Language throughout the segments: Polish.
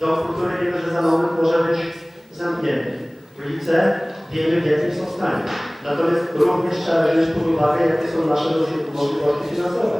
Dom kultury wiemy, że za moment może być zamknięty. Ulice wiemy, w jakim są stanie. Natomiast również trzeba wziąć pod uwagę, jakie są nasze możli- możliwości finansowe.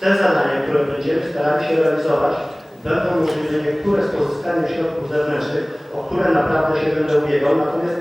Te zadania, które będziemy starali się realizować, będą możliwe niektóre z pozyskaniem środków zewnętrznych, o które naprawdę się będę ubiegał, natomiast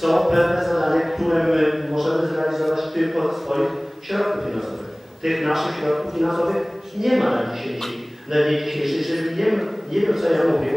są pewne zadania, które my możemy zrealizować tylko ze swoich środków finansowych. Tych naszych środków finansowych nie ma na dzisiejszy, na dzień dzisiejszy. Jeżeli nie, nie wiem, co ja mówię,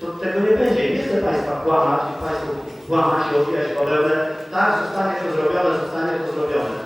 to tego nie będzie. Nie chcę Państwa kłamać i Państwu kłamać i odbijać bawełnę. Tak, zostanie to zrobione, zostanie to zrobione.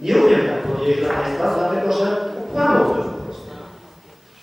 Nie umiem tak powiedzieć dla Państwa, dlatego że ukłamałbym po prostu.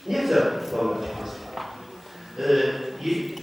Nie chcę kłamać Państwa. Yy, I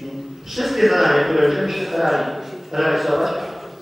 wszystkie zadania, które będziemy się starali realizować,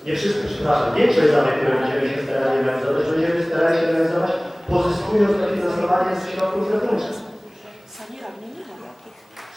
nie wszystkie, przepraszam, większość zadań, które będziemy się starali realizować, będziemy starali się realizować pozyskując środków takich.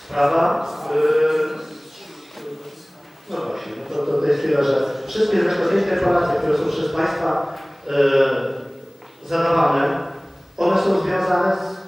Sprawa, yy, no właśnie, no to, to, to jest tyle, że wszystkie zresztą te interpelacje, które są przez Państwa yy, zadawane, one są związane z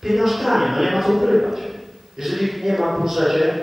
pieniążkami, no nie ma co ukrywać. Jeżeli nie ma w budżecie,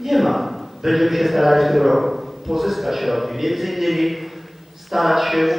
nie ma. Będziemy się starali w tym roku pozyskać środki. Między innymi starać się, yy,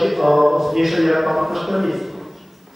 chodzi o zmniejszenie rabatów na szkolnictwo.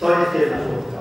To jest jedna furtka.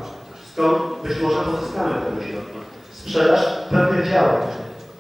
Skąd być może pozyskamy te środki. Sprzedaż pewnych działek.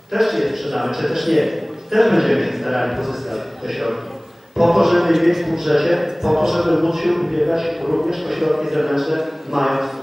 Też je sprzedamy, czy też nie. Też będziemy się starali pozyskać te środki. Po to, żeby mieć w budżecie, po to, żeby móc się ubiegać również o środki zewnętrzne, mając.